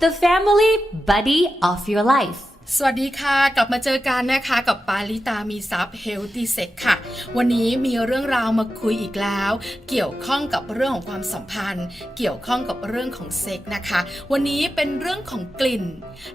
the family buddy of your life. สวัสดีค่ะ กลับมาเจอกันนะคะกับปาลิตามีซับ Healthy Sex ค่ะ วันนี้มีเรื่องราวมาคุยอีกแล้ว เกี่ยวข้องกับเรื่องของความสัมพันธ์ เกี่ยวข้องกับเรื่องของเซ็กนะคะ วันนี้เป็นเรื่องของกลิ่น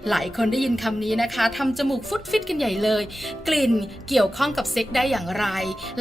หลายคนได้ยินคำนี้นะคะทำจมูกฟุดฟิตกันใหญ่เลย กลิ่นเกี่ยวข้องกับเซ็กได้อย่างไร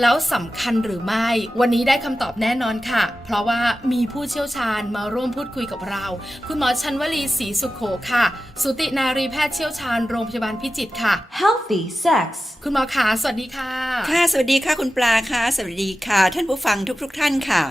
แล้วสำคัญหรือไม่ วันนี้ได้คำตอบแน่นอนค่ะ เพราะว่ามีผู้เชี่ยวชาญมาร่วมพูดคุยกับเรา คุณหมอชันวลีศรีสุขโขค่ะ สุตินารีแพทย์เชี่ยวชาญโรงพยาบาลพิจิตรค่ะ Healthy sex. คุณหมอขาสวัสดีค่ะ ค่ะ สวัสดีค่ะคุณปลาค่ะ สวัสดีค่ะ ท่านผู้ฟังทุกๆทท่านค่ะ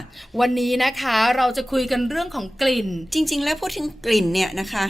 วันนี้นะคะเราจะคุยกันเรื่องของกลิ่น จริง ๆ แล้วพูดถึงกลิ่นเนี่ยนะคะ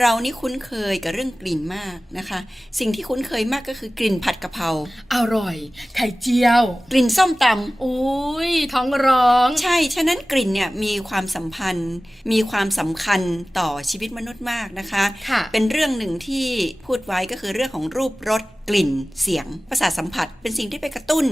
เรานี่คุ้นเคยกับเรื่องกลิ่นมากนะคะ สิ่งที่คุ้นเคยมากก็คือกลิ่นผัดกะเพราอร่อย ไข่เจียว กลิ่นส้มตอุ้ยท้องร้องำใช่ ฉะนั้นกลิ่นเนี่ยมีความสัมพันธ์ มีความสำคัญต่อชีวิตมนุษย์มากนะคะค่ะเป็นเรื่องหนึ่งที่พูดไว้ก็คือเรื่องของรูปรสกลิ่นเสียงประสาทสัมผัส เป็นสิ่งที่ไปกระตุ้น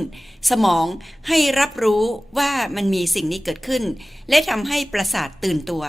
สมองให้รับรู้ว่ามันมีสิ่งนี้เกิดขึ้น และทำให้ประสาทตื่นตัว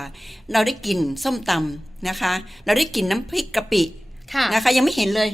เราได้กลิ่นส้มตำนะคะ เราได้กลิ่นน้ำพริกกะปิค่ะนะคะยังไม่เห็นเลย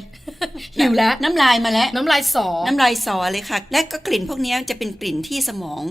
หิวแล้วน้ำลายมาแล้ว น้ำลายสอน้ำลายสอเลยค่ะ และก็กลิ่นพวกนี้จะเป็นกลิ่นที่สมอง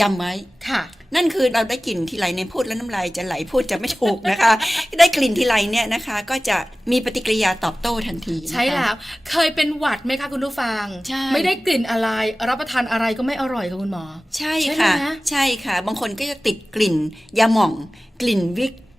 จำไว้ค่ะ นั่นคือเราได้กลิ่นทีไรในยพูดแล้วน้ำลายจะไหลพูดจะไม่ถูกนะคะ ได้กลิ่นทีไรเนี่ยนะคะ ก็จะมีปฏิกิริยาตอบโต้ทันทีนะคะ ใช่แล้ว เคยเป็นหวัดไหมคะคุณผู้ฟัง ใช่ ไม่ได้กลิ่นอะไร รับประทานอะไรก็ไม่อร่อยค่ะคุณหมอ ใช่ใช่ค่ะ ไหมใช่ค่ะ บางคนก็จะติดกลิ่นยาหม่อง กลิ่นวิกอ่า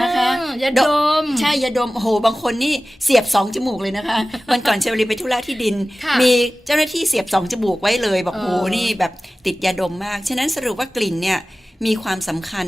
นะคะยาดม ใช่ยาดมโอ้โหบางคนนี่เสียบสองจมูกเลยนะคะ วันก่อนเชวลีไปธุระที่ดินค่ะมีเจ้าหน้าที่เสียบสองจมูกไว้เลยบอกเออโอ้โหนี่แบบติดยาดมมาก ฉะนั้นสรุปว่ากลิ่นเนี่ยมีความสำคัญ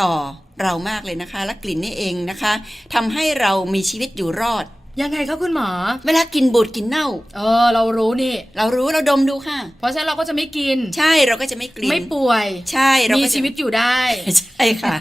ต่อเรามากเลยนะคะ และกลิ่นนี่เองนะคะทำให้เรามีชีวิตอยู่รอด ยังไงคะคุณหมอ เวลากินบูดกินเน่า เออ เรารู้นี่ เรารู้เราดมดูค่ะ เพราะฉะนั้นเราก็จะไม่กิน ใช่เราก็จะไม่กลิ่นไม่ป่วย ใช่เรามีก็จะชีวิตอยู่ได้ ใช่ค่ะ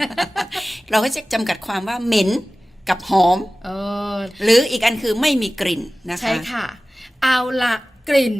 เราก็จะจำกัดความว่าเหม็นกับหอมเออหรืออีกอันคือไม่มีกลิ่นนะคะ ใช่ค่ะ เอาละกลิ่น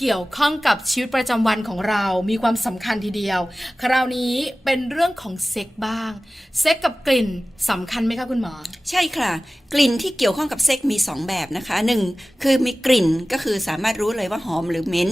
เกี่ยวข้องกับชีวิตประจำวันของเรามีความสำคัญทีเดียว คราวนี้เป็นเรื่องของเซ็กบ้าง เซ็กกับกลิ่นสำคัญไหมคะคุณหมอ ใช่ค่ะ กลิ่นที่เกี่ยวข้องกับเซ็กมี 2 แบบนะคะหนึ่งคือมีกลิ่นก็คือสามารถรู้เลยว่าหอมหรือเหม็น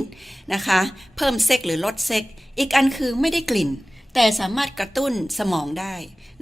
นะคะ เพิ่มเซ็กหรือลดเซ็ก อีกอันคือไม่ได้กลิ่น แต่สามารถกระตุ้นสมองได้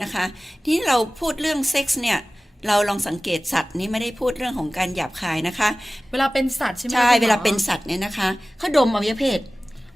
นะคะ ที่เราพูดเรื่องเซ็กส์เนี่ย เราลองสังเกตสัตว์นี้ไม่ได้พูดเรื่องของการหยาบคายนะคะ เวลาเป็นสัตว์ใช่ไหมคะใช่คุณหมอเวลาเป็นสัตว์เนี่ยนะคะเขาดมอวัยวะเพศ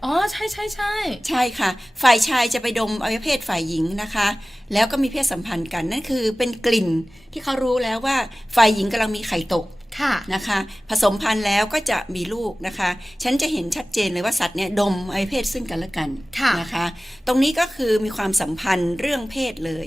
อ๋อใช่ใช่ใช่ใช่ค่ะ ฝ่ายชายจะไปดมอวัยวะเพศฝ่ายหญิงนะคะ แล้วก็มีเพศสัมพันธ์กันนั่นคือเป็นกลิ่นที่เขารู้แล้วว่าฝ่ายหญิงกำลังมีไข่ตกค่ะนะคะ ผสมพันธุ์แล้วก็จะมีลูกนะคะ ฉันจะเห็นชัดเจนเลยว่าสัตว์เนี่ยดมอวัยวะเพศซึ่งกันและกันค่ะนะคะ ตรงนี้ก็คือมีความสัมพันธ์เรื่องเพศเลย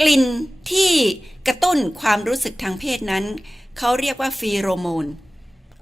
กลิ่นที่กระตุ้นความรู้สึกทางเพศนั้น เขาเรียกว่าฟีโรโมน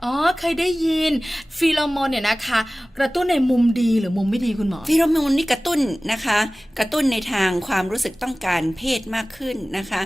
อ๋อเคยได้ยินฟีโรโมนเนี่ยนะคะ กระตุ้นในมุมดีหรือมุมไม่ดีคุณหมอฟีโรโมนนี่กระตุ้นนะคะ กระตุ้นในทางความรู้สึกต้องการเพศมากขึ้นนะคะ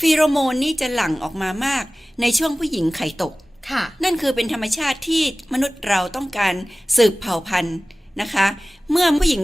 ฟีโรโมนนี่จะหลั่งออกมามากในช่วงผู้หญิงไข่ตกค่ะนั่นคือเป็นธรรมชาติที่มนุษย์เราต้องการสืบเผ่าพันธุ์ นะคะ เมื่อผู้หญิง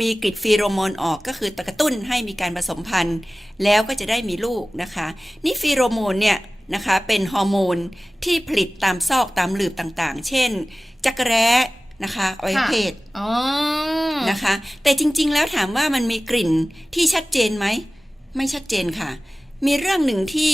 มีกลิ่นฟีโรโมนออกก็คือตะกระตุ้นให้มีการผสมพันธุ์ แล้วก็จะได้มีลูกนะคะ นี่ฟีโรโมนเนี่ยนะคะเป็นฮอร์โมนที่ผลิตตามซอกตามหลืบต่างๆ เช่น จักรแร้นะคะอวัยวะเพศอ๋อนะคะ แต่จริงๆ แล้วถามว่ามันมีกลิ่นที่ชัดเจนไหม ไม่ชัดเจนค่ะ มีเรื่องหนึ่งที่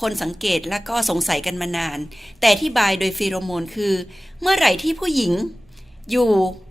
คนสังเกตและก็สงสัยกันมานาน แต่ที่บายโดยฟีโรโมนคือ เมื่อไหร่ที่ผู้หญิง อยู่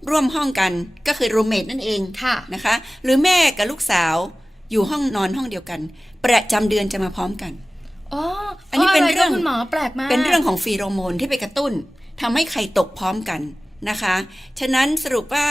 ร่วมห้องกันก็คือรูเมทนั่นเองค่ะนะคะ หรือแม่กับลูกสาวอยู่ห้องนอนห้องเดียวกัน ประจำเดือนจะมาพร้อมกันอ๋ออันนี้เป็นพะะไคะเรื่องคุณหมอแปลกมากเป็นเรื่องของฟีโรโมนที่ไปกระตุ้นทำให้ไข่ตกพร้อมกันนะคะ ฉะนั้นสรุปว่า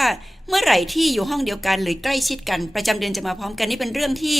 เมื่อไหร่ที่อยู่ห้องเดียวกัน หรือใกล้ชิดกันประจำเดือนจะมาพร้อมกันนี่เป็นเรื่องที่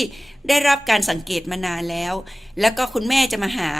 ได้รับการสังเกตมานานแล้ว แล้วก็คุณแม่จะมาหา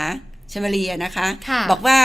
ชมารีอะนะคะค่ะบอกว่า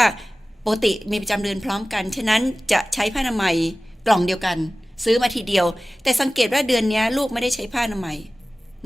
ปกติมีประจำเดือนพร้อมกัน ฉะนั้นจะใช้ผ้าอนามัยกล่องเดียวกัน ซื้อมาทีเดียว แต่สังเกตว่าเดือนนี้ลูกไม่ได้ใช้ผ้าอนามัย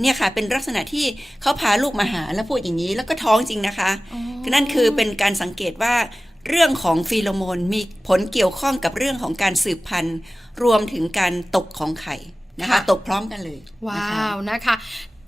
เนี่ยค่ะ เป็นลักษณะที่เขาพาลูกมาหาแล้วพูดอย่างนี้แล้วก็ท้องจริงนะคะนั่นคือเป็นการสังเกตว่าเรื่องของฟีโรโมนมีผลเกี่ยวข้องกับเรื่องของการสืบพันธุ์ รวมถึงการตกของไข่นะคะค่ะตกพร้อมกันเลย ว้นะคะาวนะคะ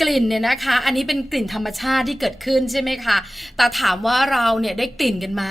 กลิ่นเนี่ยนะคะ อันนี้เป็นกลิ่นธรรมชาติที่เกิดขึ้นใช่ไหมคะแต่ถามว่าเราเนี่ยได้กลิ่นกันไหม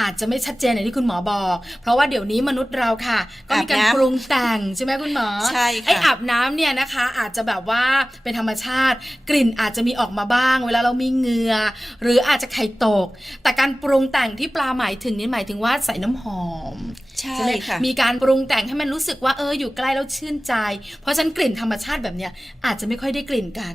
อาจจะไม่ชัดเจนอย่างที่คุณหมอบอก เพราะว่าเดี๋ยวนี้มนุษย์เราค่ะ ก็มีการอาบน้ำปรุงแต่งใช่ไหมคุณหมอใช่ค่ะไอ้อาบน้ำเนี่ยนะคะ อาจจะแบบว่าเป็นธรรมชาติ กลิ่นอาจจะมีออกมาบ้าง เวลาเรามีเหงื่อหรืออาจจะไข่ตก แต่การปรุงแต่งที่ปลาหมายถึงนี่หมายถึงว่าใส่น้ำหอม ใช่ใช่ไหมค่ะมีการปรุงแต่งให้มันรู้สึกว่าเอออยู่ใกล้แล้วชื่นใจ เพราะฉะนั้นกลิ่นธรรมชาติแบบเนี้ยอาจจะไม่ค่อยได้กลิ่นกัน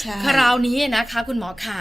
ใช่คราวนี้นะคะ คุณหมอขา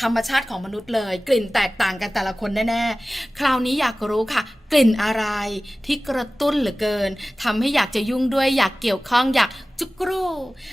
ธรรมชาติของมนุษย์เลย กลิ่นแตกต่างกันแต่ละคนแน่ๆ คราวนี้อยากรู้ค่ะ กลิ่นอะไรที่กระตุ้นเหลือเกินทำให้อยากจะยุ่งด้วยอยากเกี่ยวข้องอยากจุกรู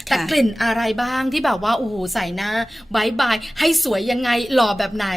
แต่กลิ่นอะไรบ้างที่แบบว่าโอ้โหใส่หน้าบายบายให้สวยยังไงหล่อแบบไหน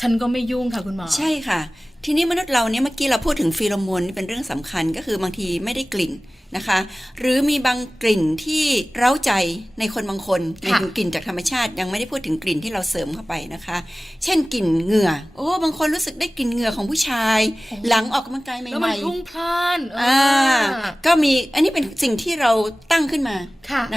ฉันก็ไม่ยุ่งค่ะคุณหมอ ใช่ค่ะ ทีนี้มนุษย์เราเนี่ยเมื่อกี้เราพูดถึงฟีโรโมนนี่เป็นเรื่องสำคัญก็คือบางทีไม่ได้กลิ่นนะคะ หรือมีบางกลิ่นที่เร้าใจในคนบางคนในค่ะกลิ่นจากธรรมชาติ ยังไม่ได้พูดถึงกลิ่นที่เราเสริมเข้าไปนะคะ เช่นกลิ่นเหงื่อ โอ้บางคนรู้สึกได้กลิ่นเหงื่อของผู้ชาย หลังออกกำลังกายใหม่ๆแล้วมันพรุ่งพล่านเอออ่าอก็มีอันนี้เป็นสิ่งที่เราตั้งขึ้นมาค่ะน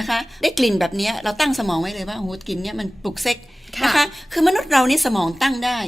ะคะ ได้กลิ่นแบบเนี้ยเราตั้งสมองไว้เลยว่าโอ้โหกลิ่นเนี้ยมันปลุกเซ็กค่ะนะคะ คือมนุษย์เรานี่สมองตั้งได้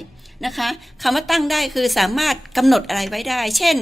นะคะคำว่าตั้งได้คือสามารถกำหนดอะไรไว้ได้ เช่น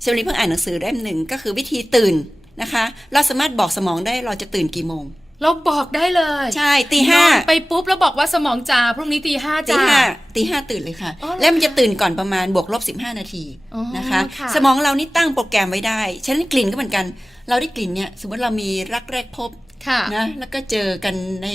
เชลลีเพิ่งอ่านหนังสือเล่มหนึ่งก็คือวิธีตื่นนะคะ เราสามารถบอกสมองได้เราจะตื่นกี่โมงเราบอกได้เลย ใช่ตีห้านอนไปปุ๊บแล้วบอกว่าสมองจ่าพรุ่งนี้ตีห้าตีจ่าห้าตีห้าตื่นเลยค่ะอ๋อเหรอแล้วมันจะตื่นก่อนประมาณบวกลบ15นาทีอ๋อนะคะค่ะสมองเรานี่ตั้งโปรแกรมไว้ได้ฉะนั้นกลิ่นก็เหมือนกัน เราได้กลิ่นเนี่ยสมมติเรามีรักแรกพบค่ะนะแล้วก็เจอกันใน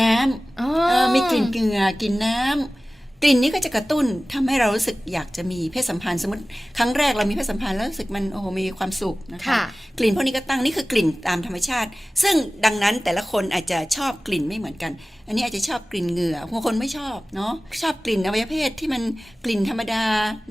น้ำอ๋อเออมีกลิ่นเหงื่อกลิ่นน้ำ กลิ่นนี้ก็จะกระตุ้นทำให้เรารู้สึกอยากจะมีเพศสัมพันธ์สมมติครั้งแรกเรามีเพศสัมพันธ์แล้วรู้สึกมันโอ้โหมีความสุขนะคะค่ะกลิ่นพวกนี้ก็ตั้งนี่คือกลิ่นตามธรรมชาติ ซึ่งดังนั้นแต่ละคนอาจจะชอบกลิ่นไม่เหมือนกัน อันนี้อาจจะชอบกลิ่นเหงื่อบางคนไม่ชอบเนาะชอบกลิ่นอวัยวะเพศที่มันกลิ่นธรรมดา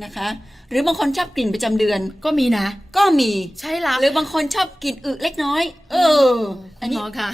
นะคะ หรือบางคนชอบกลิ่นประจำเดือน ก็มีนะ ก็มีใช่แล้วหรือบางคนชอบกลิ่นอึเล็กน้อย เออ อันคุณหนี้มอค่ะ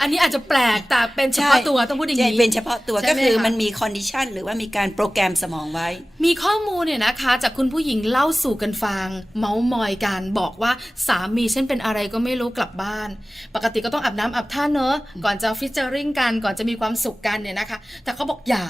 อันนี้อาจจะแปลกแต่เป็นเฉพาะตัวต้องพูดอย่างใช่นี้เป็นเฉพาะตัวใช่ก็ไหมคือคะมันมีคอนดิชันหรือว่ามีการโปรแกรมสมองไว้ มีข้อมูลเนี่ยนะคะ จากคุณผู้หญิงเล่าสู่กันฟัง เมาส์มอยกันบอกว่าสามีฉันเป็นอะไรก็ไม่รู้กลับบ้าน ปกติก็ต้องอาบน้ำอาบท่าเนอะก่อนจะฟิชเจอริงกันก่อนจะมีความสุขกันเนี่ยนะคะ แต่เขาบอกอย่า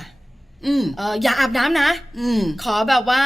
อืมเอออย่าอาบน้ำนะ อืมขอแบบว่า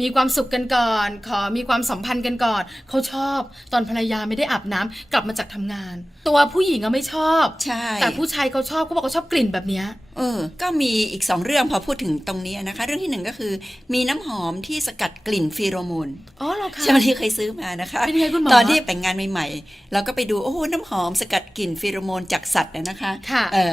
มีความสุขกันก่อน ขอมีความสัมพันธ์กันก่อน เขาชอบตอนภรรยาไม่ได้อาบน้ำกลับมาจากทำงาน ตัวผู้หญิงอะไม่ชอบ ใช่ แต่ผู้ชายเขาชอบเขาบอกเขาชอบกลิ่นแบบเนี้ยเออ ก็มีอีกสองเรื่องพอพูดถึงตรงนี้นะคะ เรื่องที่หนึ่งก็คือ มีน้ำหอมที่สกัดกลิ่นฟีโรโมนอ๋อเหรอคะ ใช่ไหมที่เคยซื้อมานะคะเป็นไงคุณหมอตอนที่แต่งงานใหม่ๆ เราก็ไปดูโอ้โหน้ำหอมสกัดกลิ่นฟีโรโมนจากสัตว์น่ะนะคะค่ะเออ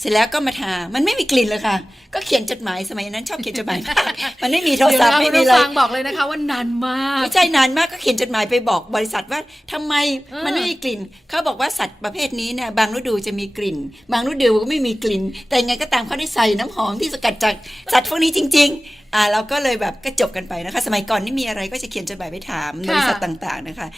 เสร็จแล้วก็มาทามันไม่มีกลิ่นเลยค่ะ ก็เขียนจดหมายสมัยนั้นชอบเขียนจดหมายมากมันไม่มีโทรเดี๋ยวศัพท์เราไม่คุณมีผู้เลฟัยงบอกเลยนะคะว่านานมากไม่ใช่นานมากก็เขียนจดหมายไปบอกบริษัทว่าทำไมเออมันไม่มีกลิ่น เขาบอกว่าสัตว์ประเภทนี้เนี่ยบางฤดูจะมีกลิ่น บางฤดูก็ไม่มีกลิ่น แต่ยังไงก็ตามเขาได้ใส่น้ำหอมที่สกัดจากสัตว์พวกนี้จริง ๆ อ่าเราก็เลยแบบก็จบกันไปนะคะ สมัยก่อนนี่มีอะไรก็จะเขียนจดหมายไปถามบริษัทต่างๆนะคะ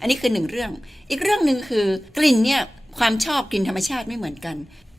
อันนี้คือหนึ่งเรื่อง อีกเรื่องหนึ่งคือกลิ่นเนี่ยความชอบกลิ่นธรรมชาติไม่เหมือนกัน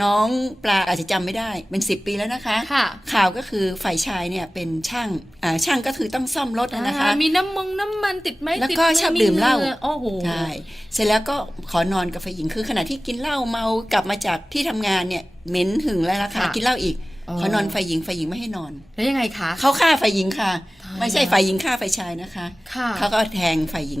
น้องปลาอาจจะจำไม่ได้เป็นสิบปีแล้วนะคะค่ะข่าวก็คือฝ่ายชายเนี่ยเป็นช่างอ่าช่างก็คือต้องซ่อมรถนะนะคะอ่ามีน้ำมงน้ำมันติดไหมแล้วติดก็ไชอบดื่มเหล้างื่อโอ้โหใช่เสร็จแล้วก็ขอนอนกับฝ่ายหญิงคือขณะที่กินเหล้าเมากลับมาจากที่ทำงานเนี่ย เหม็นหึงแล้วล่ะค่ะค่ะกินเหล้าอีกอ๋อขอนอนฝ่ายหญิงฝ่ายหญิงไม่ให้นอน แล้วยังไงคะ เขาฆ่าฝ่ายหญิงค่ะ ตายไม่ใช่ฝ่ายหญิงฆ่าฝ่ายชายนะคะ ค่ะ เขาก็แทงฝ่ายหญิง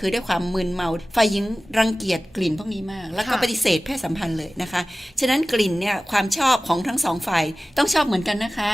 คือด้วยความมึนเมา ฝ่ายหญิงรังเกียจกลิ่นพวกนี้มาก แล้วก็ค่ะ ปฏิเสธเพศสัมพันธ์เลยนะคะ ฉะนั้นกลิ่นเนี่ยความชอบของทั้งสองฝ่ายต้องชอบเหมือนกันนะคะ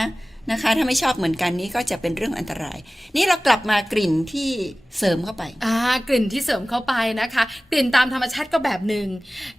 นะคะ ถ้าไม่ชอบเหมือนกันนี้ก็จะเป็นเรื่องอันตราย นี่เรากลับมากลิ่นที่เสริมเข้าไปอ่ากลิ่นที่เสริมเข้าไปนะคะ กลิ่นตามธรรมชาติก็แบบหนึ่ง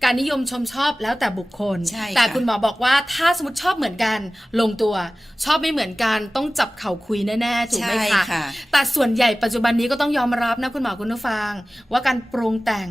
การนิยมชมชอบแล้วแต่บุคคลใช่ค่ะแต่คุณหมอบอกว่าถ้าสมมติชอบเหมือนกัน ลงตัว ชอบไม่เหมือนกันต้องจับเข่าคุยแน่ๆถูกไหมใช่คะค่ะแต่ส่วนใหญ่ปัจจุบันนี้ก็ต้องยอมรับนะคุณหมอคุณผู้ฟัง ว่าการปรุงแต่ง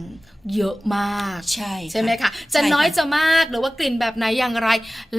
เยอะมาก ใช่ใช่ไหมคะใช่จะน้อยค่ะจะมากหรือว่ากลิ่นแบบไหนอย่างไร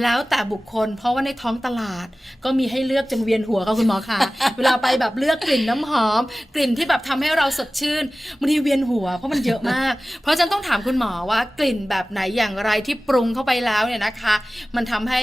แล้วแต่บุคคล เพราะว่าในท้องตลาดก็มีให้เลือกจนเวียนหัวค่ะคุณหมอคะเวลาไปแบบเลือกกลิ่นน้ำหอม กลิ่นที่แบบทำให้เราสดชื่นบางทีเวียนหัวเพราะมันเยอะมาก เพราะฉะนันต้องถามคุณหมอว่ากลิ่นแบบไหนอย่างไรที่ปรุงเข้าไปแล้วเนี่ยนะคะ มันทำให้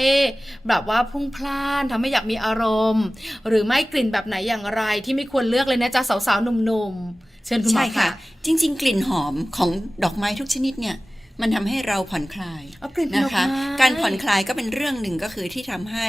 แบบว่าพุ่งพล่านทำให้อยากมีอารมณ์ หรือไม่กลิ่นแบบไหนอย่างไรที่ไม่ควรเลือกเลยนะจ๊ะสาวๆหนุ่มๆเชิญคุณหมใช่อค่ะค่ะ จริง ๆ กลิ่นหอมของดอกไม้ทุกชนิดเนี่ย มันทำให้เราผ่อนคลายเอากลิ่นเป็นนะดอกคะไม้การผ่อนคลายก็เป็นเรื่องหนึ่งก็คือที่ทำให้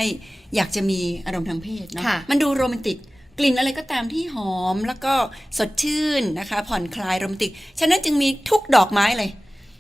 อยากจะมีอารมณ์ทางเพศเนาะค่ะมันดูโรแมนติกกลิ่นอะไรก็ตามที่หอมแล้วก็สดชื่นนะคะ ผ่อนคลายโรแมนติก ฉะนั้นจึงมีทุกดอกไม้เลย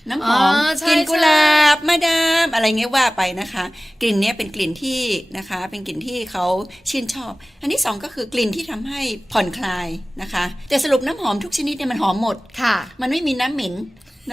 น้ำหอมอ๋อใช่กลิ่นกุหลาบใช่มาดามอะไรเงี้ยว่าไปนะคะ กลิ่นเนี้ยเป็นกลิ่นที่นะคะ เป็นกลิ่นที่เขาชื่นชอบ อันที่สองก็คือกลิ่นที่ทำให้ผ่อนคลายนะคะ แต่สรุปน้ำหอมทุกชนิดเนี่ยมันหอมหมดค่ะ มันไม่มีน้ำเหม็น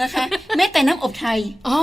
นะคะแม้แต่น้ำอบไทย อ๋อ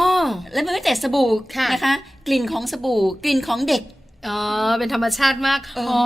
และไม่แต่สบู่ค่ะ นะคะ กลิ่นของสบู่ กลิ่นของเด็ก อ๋อ เป็นธรรมชาติมากเอออ๋อ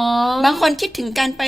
บางคนคิดถึงการไป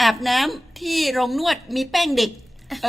อาบน้ำที่โรงนวดมีแป้งเด็ก เอ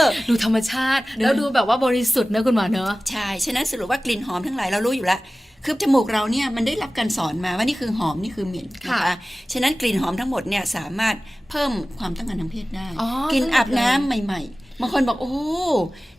อ ดูธรรมชาติ แล้วดูแบบว่าบริสุทธิ์นะคุณหมอเนอะ ใช่ ฉะนั้นสรุปว่ากลิ่นหอมทั้งหลายเรารู้อยู่แล้ว คือจมูกเราเนี่ยมันได้รับการสอนมาว่านี่คือหอมนี่คือเหม็นนะค่ะคะ ฉะนั้นกลิ่นหอมทั้งหมดเนี่ยสามารถเพิ่มความต้องการทางเพศได้ อ๋อกลิ่นอาบน้ำทั้งหมดเลยใหม่ๆ บางคนบอกโอ้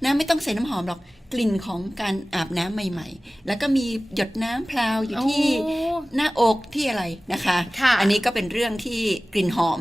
น้ำไม่ต้องใส่น้ำหอมหรอกกลิ่นของการอาบน้ำใหม่ ๆ แล้วก็มีหยดน้ำพราวอยู่ที่โอ้หน้าอกที่อะไรนะคะค่ะอันนี้ก็เป็นเรื่องที่กลิ่นหอม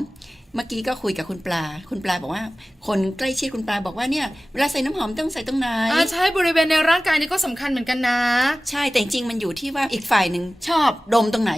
เมื่อกี้ก็คุยกับคุณปลา คุณปลาบอกว่า คนใกล้ชิดคุณปลาบอกว่าเนี่ยเวลาใส่น้ำหอมต้องใส่ตรงไหนอ่าใช่บริเวณในร่างกายนี่ก็สำคัญเหมือนกันนะ ใช่แต่จริงๆมันอยู่ที่ว่าอีกฝ่ายหนึ่งชอบดมตรงไหน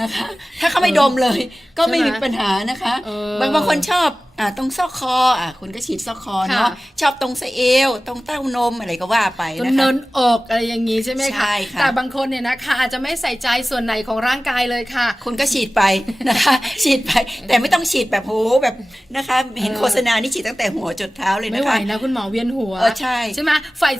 นะคะ ถ้าเขาไม่ดมเลย ก็ไม่ใช่ไหมมีปัญหานะคะเออบางบางคนชอบอ่าตรงซอกคออะคุณก็ฉีดซอกคอเนาะค่ะชอบตรงสะเอว ตรงเต้านมอะไรก็ว่าไปจนนะคะเนินอกอะไรอย่างนี้ใช่ไหมใช่คะค่ะแต่บางคนเนี่ยนะคะอาจจะไม่ใส่ใจส่วนไหนของร่างกายเลยค่ะ คุณก็ฉีดไปนะคะ ฉีดไปแต่ไม่ต้องฉีดแบบโหแบบนะคะ เห็นเออโฆษณานี่ฉีดตั้งแต่หัวจดเท้าเลยไม่นะไหวคะนะคุณหมอเวียนหัวเออใช่ใช่ไหมฝ่าย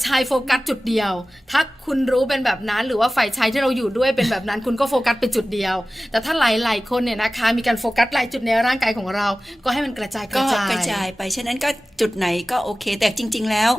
ชายโฟกัสจุดเดียว ถ้าคุณรู้เป็นแบบนั้นหรือว่าฝ่ายชายที่เราอยู่ด้วยเป็นแบบนั้นคุณก็โฟกัสไปจุดเดียวแต่ถ้าหลายๆคนเนี่ยนะคะ มีการโฟกัสหลายจุดในร่างกายของเรา ก็ให้มันกระจายกระจายกระจายไปฉะนั้นก็จุดไหนก็โอเค แต่จริง ๆ แล้ว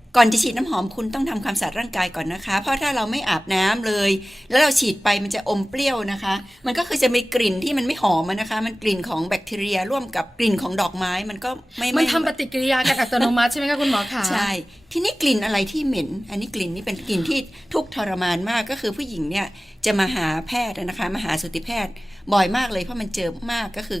ก่อนจะฉีดน้ำหอมคุณต้องทำความสะอาดร่างกายก่อนนะคะ เพราะถ้าเราไม่อาบน้ำเลย แล้วเราฉีดไปมันจะอมเปรี้ยวนะคะ มันก็คือจะมีกลิ่นที่มันไม่หอมอะนะคะ มันกลิ่นของแบคทีเรียร่วมกับกลิ่นของดอกไม้มันก็ไม่มันไม่ทำปฏิกิริยากันอัตโนมัติใช่ไหมคะคุณหมอคะใช่ทีนี้กลิ่นอะไรที่เหม็น อันนี้กลิ่นนี้เป็นกลิ่นที่ทุกข์ทรมานมากก็คือผู้หญิงเนี่ยจะมาหาแพทย์นะคะมาหาสูติแพทย์ บ่อยมากเลยเพราะมันเจอมากก็คือ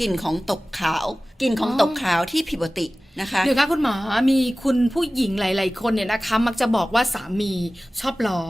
กลิ่นของตกขาว กลิ่นของตกขาวที่ผิดปกติ นะคะเดี๋ยวค่ะคุณหมอมีคุณผู้หญิงหลาย ๆ คนเนี่ยนะคะ มักจะบอกว่าสามีชอบล้อ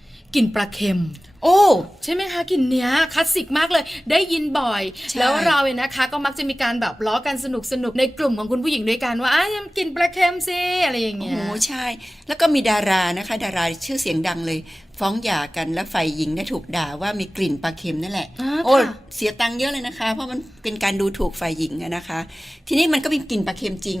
กลิ่นปลาเค็ม โอ้ใช่ไหมคะกลิ่นเนี้ยคลาสสิกมากเลยได้ยินบ่อยใช่แล้วเราเนี่ยนะคะ ก็มักจะมีการแบบล้อกันสนุกสนุกๆในกลุ่มของคุณผู้หญิงด้วยกันว่าอะยังกลิ่นปลาเค็มสิอะไรอย่างโอ้เงี้โหยใช่ แล้วก็มีดารานะคะ ดาราชื่อเสียงดังเลย ฟ้องหย่ากันแล้วฝ่ายหญิงเนี่ยถูกด่าว่ามีกลิ่นปลาเค็มนั่นแหละอ่าโอ้ค่ะเสียตังค์เยอะเลยนะคะ เพราะมันเป็นการดูถูกฝ่ายหญิงอะนะคะ ทีนี้มันก็มีกลิ่นปลาเค็มจริง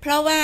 เพราะว่า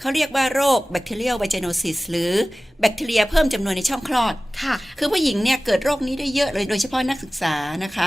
เขาเรียกว่าโรคแบคทีเรียลไวจโนซิสหรือแบคทีเรียเพิ่มจำนวนในช่องคลอดค่ะ คือผู้หญิงเนี่ยเกิดโรคนี้ได้เยอะเลยโดยเฉพาะนักศึกษานะคะ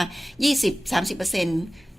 20-30%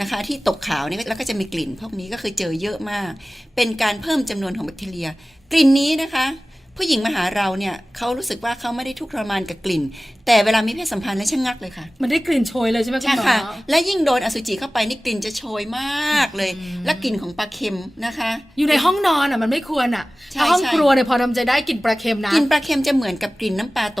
นะคะที่ตกขาวเนี่ยแล้วก็จะมีกลิ่นพวกนี้ก็คือเจอเยอะมาก เป็นการเพิ่มจำนวนของแบคทีเรีย กลิ่นนี้นะคะ ผู้หญิงมาหาเราเนี่ยเขารู้สึกว่าเขาไม่ได้ทุกข์ทรมานกับกลิ่น แต่เวลามีเพศสัมพันธ์แล้วชะงักเลยค่ะ มันได้กลิ่นโชยเลยใช่ไหมคุณใช่หมอค่ะ และยิ่งโดนอสุจิเข้าไปนี่กลิ่นจะโชยมากเลย และกลิ่นของปลาเค็มนะคะ อยู่ในห้องนอนอะมันไม่ควรอะใช่ถ้าห้องใช่ครัวเนี่ยพอทำใจได้กลิ่นปลาเค็มนะกลิ่นปลาเค็มจะเหมือนกับกลิ่นน้ำปลาต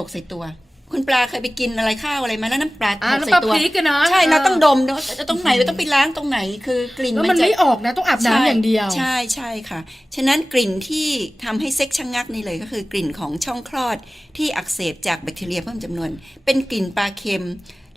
กใส่ตัว คุณปลาเคยไปกินอะไรข้าวอะไรมาแล้วน้ำปลาตอ่ากใส่น้ำปลาตัวพริกกันนะใช่เราต้องเดมเนอะตรงไหนเราต้องไปล้างตรงไหนคือกลิ่นแล้วมัมันนจะ ไม่ออกนะต้องอาบน้ำอย่างเดียว ใช่ใช่ค่ะ ฉะนั้นกลิ่นที่ทำให้เซ็กชะงงักนี่เลยก็คือกลิ่นของช่องคลอดที่อักเสบจากแบคทีเรียเพิ่มจำนวน เป็นกลิ่นปลาเค็ม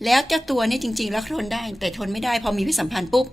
แล้วเจ้าตัวเนี่ยจริง ๆ แล้วทนได้ แต่ทนไม่ได้พอมีเพศสัมพันธ์ปุ๊บ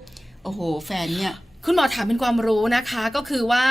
โอ้โห แฟนเนี่ย คุณหมอถามเป็นความรู้นะคะก็คือว่า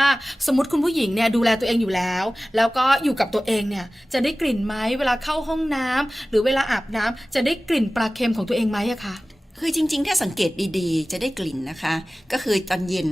สมมติคุณผู้หญิงเนี่ยดูแลตัวเองอยู่แล้ว แล้วก็อยู่กับตัวเองเนี่ยจะได้กลิ่นไหมเวลาเข้าห้องน้ำหรือเวลาอาบน้ำจะได้กลิ่นปลาเค็มของตัวเองไหมอะคะคือจริง ๆ ถ้าสังเกตดีๆ จะได้กลิ่นนะคะ ก็คือตอนเย็น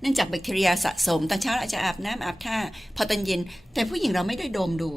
เนื่องจากแบคทีเรียสะสมตอนเช้าอาจจะอาบน้ำอาบท่า พอตอนเย็น แต่ผู้หญิงเราไม่ได้ดมดู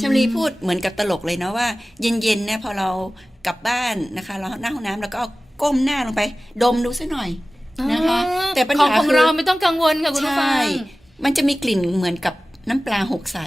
ชมรีพูดเหมือนกับตลกเลยนะว่า เย็นๆเนี่ยพอเรากลับบ้านนะคะ เราหน้าห้องน้ำแล้วก็เอาก้มหน้าลงไป ดมดูซะหน่อย นะคะอ๋อแต่ปัญของหาของคือเราไม่ต้องกังวลค่ะคุณผู้ฟัใช่งมันจะมีกลิ่นเหมือนกับน้ำปลาหกใส่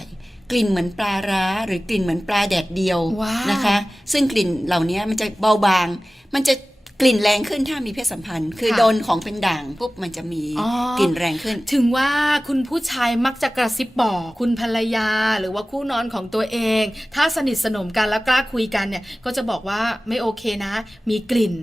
กลิ่นเหมือนปลาร้า หรือกลิ่นเหมือนปลาแดดเดียวว้าวนะคะ ซึ่งกลิ่นเหล่านี้มันจะเบาบาง มันจะ กลิ่นแรงขึ้นถ้ามีเพศสัมพันธ์ คือค่ะ โดนของเป็นด่างปุ๊บมันจะมีอ๋อกลิ่นแรงขึ้น ถึงว่าคุณผู้ชายมักจะกระซิบบอกคุณภรรยาหรือว่าคู่นอนของตัวเอง ถ้าสนิทสนมกันแล้วกล้าคุยกันเนี่ย ก็จะบอกว่าไม่โอเคนะ มีกลิ่น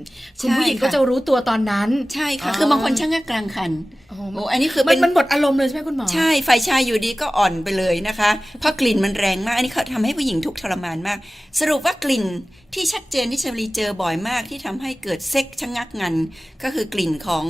คุณผู้หญิงใช่ค่ะก็จะรู้ตัวตอนนั้น ใช่ค่ะ อ๋อ คือบางคนช่างงักกลางคัน โอ้โหโอ้อันนี้คือมัเป็นนมันหมดอารมณ์เลยใช่ไหมคุณหมอ ใช่ฝ่ายชายอยู่ดีก็อ่อนไปเลยนะคะ เพราะกลิ่นมันแรงมาก อันนี้เขาทำให้ผู้หญิงทุกข์ทรมานมาก สรุปว่ากลิ่นที่ชัดเจนที่ชมรีเจอบ่อยมากที่ทำให้เกิดเซ็กชะงักงัน ก็คือกลิ่นของ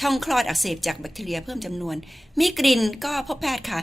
ช่องคลอดอักเสบจากแบคทีเรียเพิ่มจำนวน มีกลิ่นก็พบแพทย์ค่ะ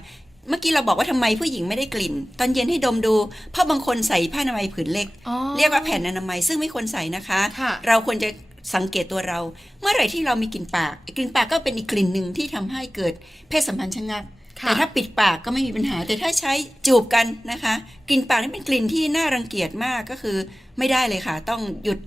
เมื่อกี้เราบอกว่าทำไมผู้หญิงไม่ได้กลิ่น ตอนเย็นให้ดมดู เพราะบางคนใส่ผ้าอนามัยผืนเล็กอ๋อเรียกว่าแผ่นอนามัยซึ่งไม่ควรใส่นะคะค่ะเราควรจะสังเกตตัวเรา เมื่อไหร่ที่เรามีกลิ่นปาก กลิ่นปากก็เป็นอีกกลิ่นหนึ่งที่ทำให้เกิดเพศสัมพันธ์ชะงักค่ะแต่ถ้าปิดปากก็ไม่มีปัญหา แต่ถ้าใช้จูบกันนะคะ กลิ่นปากนี่เป็นกลิ่นที่น่ารังเกียจมากก็คือไม่ได้เลยค่ะ ต้องหยุด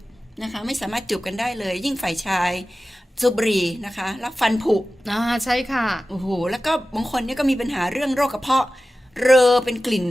นะคะ ไม่สามารถจูบกันได้เลย ยิ่งฝ่ายชายสูบบุหรีนะคะแล้วฟันผุอ่าใช่ค่ะ โอ้โหแล้วก็บางคนเนี่ยก็มีปัญหาเรื่องโรคกระเพาะ เรอเป็นกลิ่น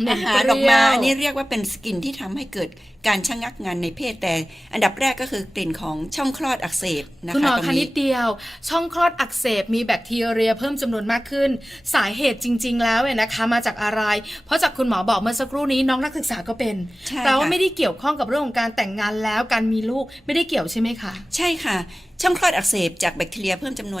เหม็นอาหารเปรี้ยวออกมาอันนี้เรียกว่าเป็นกลิ่นที่ทำให้เกิดการชะงักงานในเพศแต่ อันดับแรกก็คือกลิ่นของช่องคลอดอักเสบนะคะคุณหมอตรงคะนิดเดียว ช่องคลอดอักเสบมีแบคทีเรียเพิ่มจำนวนมากขึ้น สาเหตุจริง ๆ แล้วเนี่ยนะคะมาจากอะไร เพราะจากคุณหมอบอกเมื่อสักครู่นี้น้องนักศึกษาก็เป็นใช่แปลว่าค่ะไม่ได้เกี่ยวข้องกับเรื่องของการแต่งงานแล้วการมีลูกไม่ได้เกี่ยวใช่ไหมคะ ใช่ค่ะ ช่องคลอดอักเสบจากแบคทีเรียเพิ่มจำนว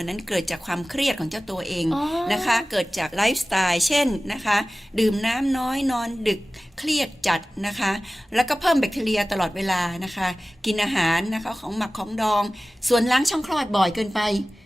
นนั้นเกิดจากความเครียดของเจ้าตัวเองอ๋อนะคะ เกิดจากไลฟ์สไตล์เช่นนะคะ ดื่มน้ำน้อยนอนดึกเครียดจัดนะคะ แล้วก็เพิ่มแบคทีเรียตลอดเวลานะคะ กินอาหารนะคะของหมักของดอง ส่วนล้างช่องคลอดบ่อยเกินไป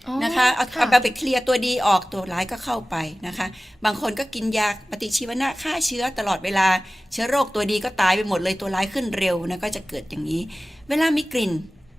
อ๋อนะคะเอาค่ะเอาแบคทีเรียตัวดีออกตัวร้ายก็เข้าไปนะคะ บางคนก็กินยาปฏิชีวนะฆ่าเชื้อตลอดเวลา เชื้อโรคตัวดีก็ตายไปหมดเลยตัวร้ายขึ้นเร็วนะก็จะเกิดอย่างนี้ เวลามีกลิ่น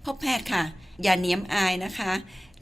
พบแพทย์ค่ะ อย่าเหนียมอายนะคะ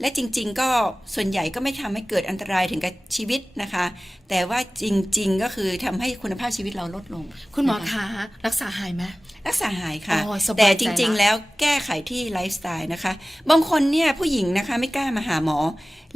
และจริงๆ ก็ส่วนใหญ่ก็ไม่ทำให้เกิดอันตรายถึงกับชีวิตนะคะ แต่ว่าจริงๆ ก็คือทำให้คุณภาพชีวิตเราลดลง คุณหมอนะะคะรักษาหายไหมรักษาหายค่ะอ๋อสบายใจแต่จริงละๆแล้วแก้ไขที่ไลฟ์สไตล์นะคะ บางคนเนี่ยผู้หญิงนะคะไม่กล้ามาหาหมอ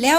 แล้ว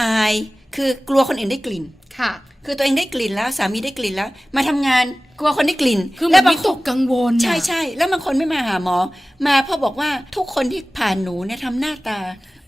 อายคือกลัวคนอื่นได้กลิ่นค่ะ คือตัวเองได้กลิ่นแล้วสามีได้กลิ่นแล้ว มาทำงานกลัวคนได้กลิ่นคือเหมืแล้อวนบาวิงตคนกกังวลน่ะใช่ใช่แล้วบางคนไม่มาหาหมอ มาเพราะบอกว่าทุกคนที่ผ่านหนูเนี่ยทำหน้าตา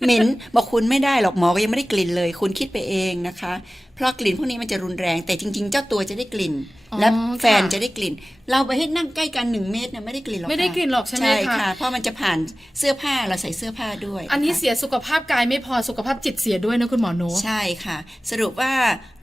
เหม็นบอกคุณไม่ได้หรอกหมอก็ยังไม่ได้กลิ่นเลย คุณคิดไปเองนะคะ เพราะกลิ่นพวกนี้มันจะรุนแรง แต่จริง ๆ เจ้าตัวจะได้กลิ่นอ๋อและแฟนค่ะจะได้กลิ่น เราไปให้นั่งใกล้กันหนึ่งเมตรเนี่ยไม่ได้กลิ่นหรอกไม่ได้ค่ะกลิ่นหรอกใช่ไหมใช่คะค่ะเพราะมันจะผ่านเสื้อผ้าเราใส่เสื้อผ้าด้วย อันนี้ะคะเสียสุขภาพกายไม่พอสุขภาพจิตเสียด้วยนะคุณหมอโนตใช่ค่ะ สรุปว่า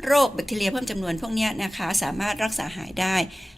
โรคแบคทีเรียเพิ่มจำนวนพวกเนี้ยนะคะ สามารถรักษาหายได้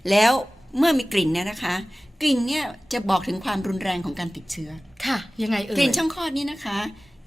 แล้วเมื่อมีกลิ่นเนี่ยนะคะ กลิ่นเนี่ยจะบอกถึงความรุนแรงของการติดเชื้อค่ะ ยังไงเอ่ยกลิ่นช่องคลอดนี่นะคะ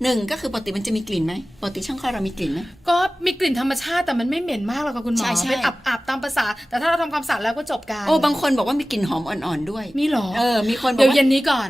หนึ่งก็คือปกติมันจะมีกลิ่นไหมปกติช่องคลอดเรามีกลิ่นไหม ก็มีกลิ่นธรรมชาติแต่มันไม่เหม็นมากหรอกค่ะคุณหมอใช่ใช่ เป็นอับอับๆตามภาษา แต่ถ้าเราทำความสะอาดแล้วก็จบกันโอ้บางคนบอกว่ามีกลิ่นหอมอ่อนๆด้วยมีเหรอเออมีคนบอกเดี๋ยวว่าเย็นนี้ก่อน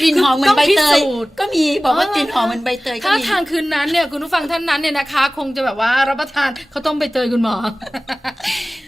กลิ่นหอมเหมือนใบเตต้องพิยสูจน์ ก็มีบอกว่าอ๋อกลิ่นหอมเหมือนใบเตยก็ถ้ามีทางคืนนั้นเนี่ยคุณผู้ฟังท่านนั้นเนี่ยนะคะ คงจะแบบว่ารับประทานเขาวต้มใบเตยคุณหมอ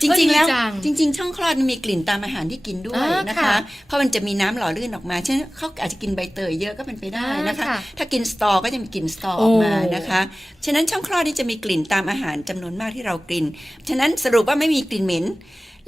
จริง ๆ แล้ว ก็ดีจังจริง ๆ ช่องคลอดมันมีกลิ่นตามอาหารที่กินด้วยอ่านะคะ ค่ะเพราะมันจะมีน้ำหล่อลื่นออกมาฉะนั้นเขาอาจจะกินใบเตยเยอะก็เป็นไปได้นะคะ อ่าค่ะ ถ้ากินสตอก็จะมีกลิ่นสตอโอ้ออกมานะคะ ฉะนั้นช่องคลอดนี่จะมีกลิ่นตามอาหารจำนวนมากที่เรากิน ฉะนั้นสรุปว่าไม่มีกลิ่นเหม็น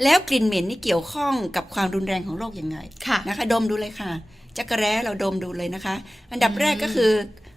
แล้วกลิ่นเหม็นนี่เกี่ยวข้องกับความรุนแรงของโรคยังไงค่ะนะคะ ดมดูเลยค่ะจักระแร้เราดมดูเลยนะคะ อันดับแรกก็คือ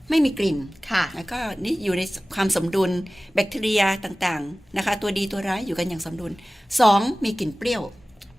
ไม่มีกลิ่นค่ะ แล้วก็นี่อยู่ในความสมดุลแบคทีเรียต่างๆนะคะ ตัวดีตัวร้ายอยู่กันอย่างสมดุลสองมีกลิ่นเปรี้ยว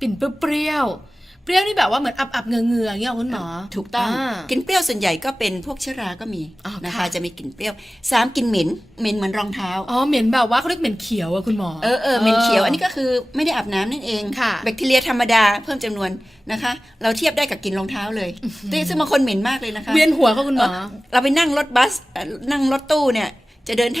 ปิ่นเปรี้ยวๆ เปรี้ยวนี่แบบว่าเหมือนอับอับๆเหงือเงือๆอย่างเงี้ยคุณหมอ ถูกต้องากลิ่นเปรี้ยวส่วนใหญ่ก็เป็นพวกเชื้อราก็มีอ๋อนะคะค่ะจะมีกลิ่นเปรี้ยวสามกลิ่นเหม็นเหม็นเหมือนรองเท้าอ๋อเหม็นแบบว่าเขาเรียกเหม็นเขียวอะคุณหมอเออเออเหม็นเขียวอันนี้ก็คือไม่ได้อาบน้ำนั่นเองค่ะแบคทีเรียธรรมดาเพิ่มจำนวนนะคะ เราเทียบได้กับกลิ่นรองเท้าเลยแต่ซึ่งบางคนเหม็นมากเลยนะคะเวียนหัวค่ะคุณหมอเออเราไปนั่งรถบัสเอ่อนั่งรถตู้เนี่ย จะเดินท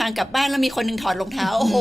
างกลับบ้านแล้วมีคนหนึ่งถอดรองเท้า โอ้โห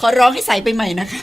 ขอร้องให้ใส่ไปใหม่นะคะ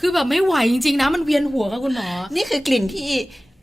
คือแบบไม่ไหวจริงๆนะ มันเวียนหัวค่ะคุณหมอ นี่คือกลิ่นที่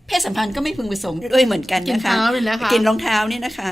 เพศสัมพันธ์ก็ไม่พึงประสงค์ด้วยเหมือนกันกลิ่นนะคะเท้าเลยนะคะกลิ่นรองเท้าเนี่ยนะคะ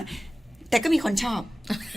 แต่ก็มีคนชอบ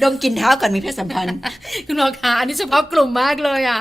ดมกลิ่นเท้าก่อนมีเพศสัมพันธ์ คุณหมอคะอันนี้เฉพาะกลุ่มมากเลยอะ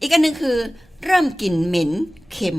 อีกอันหนึ่งคือเริ่มกลิ่นเหม็นเค็ม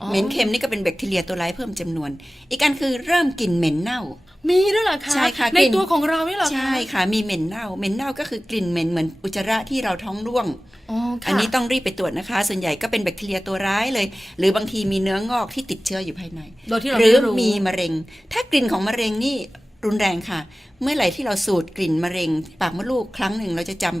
อ๋อเหม็นเค็มนี่ก็เป็นแบคทีเรียตัวร้ายเพิ่มจำนวน อีกอันคือเริ่มกลิ่นเหม็นเน่า มีด้วยเหรอคะใช่ค่ะในกลิ่น ตัวของเรานี่เหรอคะใช่ค่ะ มีเหม็นเน่าเหม็นเน่าก็คือกลิ่นเหม็นเหมือนอุจจาระที่เราท้องร่วง อ๋อค่ะอันนี้ต้องรีบไปตรวจนะคะ ส่วนใหญ่ก็เป็นแบคทีเรียตัวร้ายเลย หรือบางทีมีเนื้องอกที่ติดเชื้ออยู่ภายใน โดยที่เราหรือไม่รู้มีมะเร็ง ถ้ากลิ่นของมะเร็งนี่รุนแรงค่ะ เมื่อไหร่ที่เราสูดกลิ่นมะเร็ง ปากมดลูกครั้งหนึ่งเราจะจำไ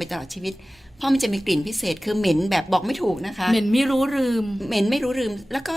ปตลอดชีวิต เพราะมันจะมีกลิ่นพิเศษคือเหม็นแบบบอกไม่ถูกนะคะ เหม็นไม่รู้ลืม เหม็นไม่รู้ลืมแล้วก็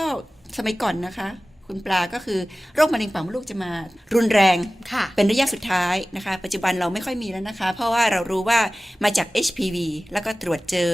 สมัยก่อนนะคะ คุณปลาก็คือโรคมะเร็งปากมดลูกจะมารุนแรงค่ะเป็นระยะสุดท้ายนะคะ ปัจจุบันเราไม่ค่อยมีแล้วนะคะ เพราะว่าเรารู้ว่ามาจาก HPV แล้วก็ตรวจเจอ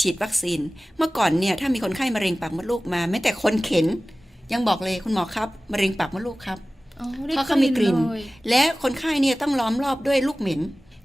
ฉีดวัคซีน เมื่อก่อนเนี่ยถ้ามีคนไข้มะเร็งปากมดลูกมาแม้แต่คนเข็น ยังบอกเลยคุณหมอครับมะเร็งปากมดลูกครับอ๋อได้เพราะเขามีกลิ่นเลยและคนไข้เนี่ยต้องล้อมรอบด้วยลูกเหม็น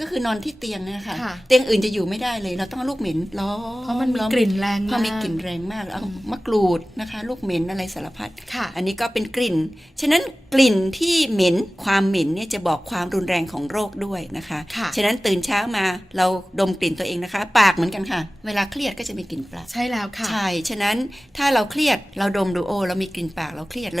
ก็คือนอนที่เตียงเนยคะค่ะ เตียงอื่นจะอยู่ไม่ได้เลย เราต้องเอาลูกเหม็นล้อมเพราะมันมีล้อกลิ่นแรงเพมาราะกมีกลิ่นแรงมากแล้วเอามะกรูดนะคะ ลูกเหม็นอะไรสารพัด ค่ะ อันนี้ก็เป็นกลิ่น ฉะนั้นกลิ่นที่เหม็นความเหม็นเนี่ยจะบอกความรุนแรงของโรคด้วยนะคะ ค่ะ ฉะนั้นตื่นเช้ามาเราดมกลิ่นตัวเองนะคะ ปากเหมือนกันค่ะ เวลาเครียดก็จะมีกลิ่นปาก ใช่แล้วค่ะ ใช่ ฉะนั้นถ้าเราเครียดเราดมดูโอ เรามีกลิ่นปากเราเครียดเร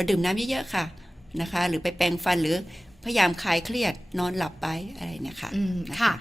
าดื่มน้ำเยอะๆค่ะนะคะ หรือไปแปรงฟันหรือ พยายามคลายเครียดนอนหลับไปอะไรเนี่ยค่ะอืมนค่ะ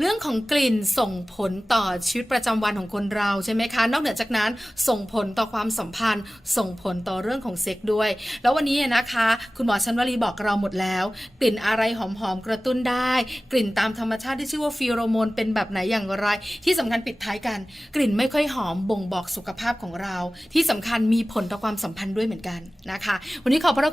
เรื่องของกลิ่นส่งผลต่อชีวิตประจำวันของคนเราใช่ไหมคะ นอกเหนือจากนั้นส่งผลต่อความสัมพันธ์ ส่งผลต่อเรื่องของเซ็กด้วย แล้ววันนี้นะคะ คุณหมอชันวลีบอกเราหมดแล้ว กลิ่นอะไรหอมๆกระตุ้นได้ กลิ่นตามธรรมชาติที่ชื่อว่าฟีโรโมนเป็นแบบไหนอย่างไร ที่สำคัญปิดท้ายกัน กลิ่นไม่ค่อยหอมบ่งบอกสุขภาพของเรา ที่สำคัญมีผลต่อความสัมพันธ์ด้วยเหมือนกันนะคะ วันนี้ขอบพระ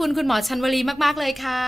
คุณคุณหมอชันวลีมากๆเลยค่ะ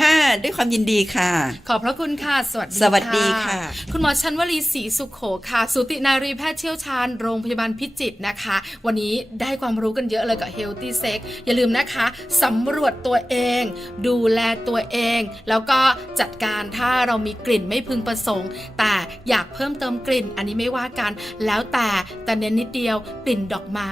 ค่ะด้วยความยินดีค่ะ ขอบพระคุณค่ะ สวัสดีสวัสดีค่ะ คุณหมอชันวลีศรีสุขโขค่ะ สูตินารีแพทย์เชี่ยวชาญโรงพยาบาลพิจิตรนะคะ วันนี้ได้ความรู้กันเยอะเลยกับ Healthy Sex อย่าลืมนะคะสำรวจตัวเอง ดูแลตัวเอง แล้วก็จัดการถ้าเรามีกลิ่นไม่พึงประสงค์ แต่อยากเพิ่มเติมกลิ่น อันนี้ไม่ว่ากัน แล้วแต่แต่เน้นนิดเดียวกลิ่นดอกไม้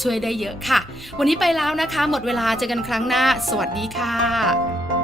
ช่วยได้เยอะค่ะ วันนี้ไปแล้วนะคะ หมดเวลาเจอกันครั้งหน้า สวัสดีค่ะ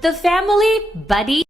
The Family Buddy